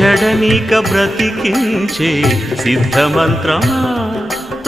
నీక బ్రతికించే సిద్ధమంత్రమా?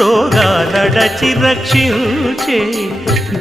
రోగాలడచి రక్షించే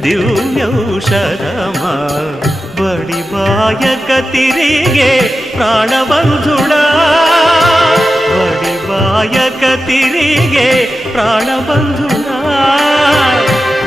దివ్యౌషధమా? బడి బాయక తిరిగే ప్రాణబంధుడా? బడి బాయక తిరిగే ప్రాణబంధుడా?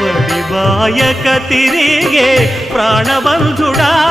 బడి బాయక తిరిగే ప్రాణబంధుడా?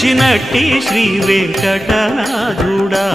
గడిచినట్టి శ్రీ వెంకటనాథుడా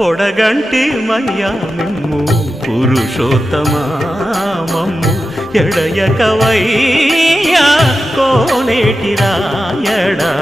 పొడగంటి మయ్యా మిమ్ము పురుషోత్తమా మమ్ము ఎడయకవయ్యా కోనేటి రాయడా.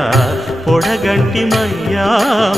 పొడగంటి మయ్యా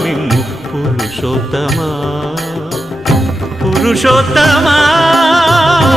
మిమ్ము పురుషోత్తమా. పురుషోత్తమా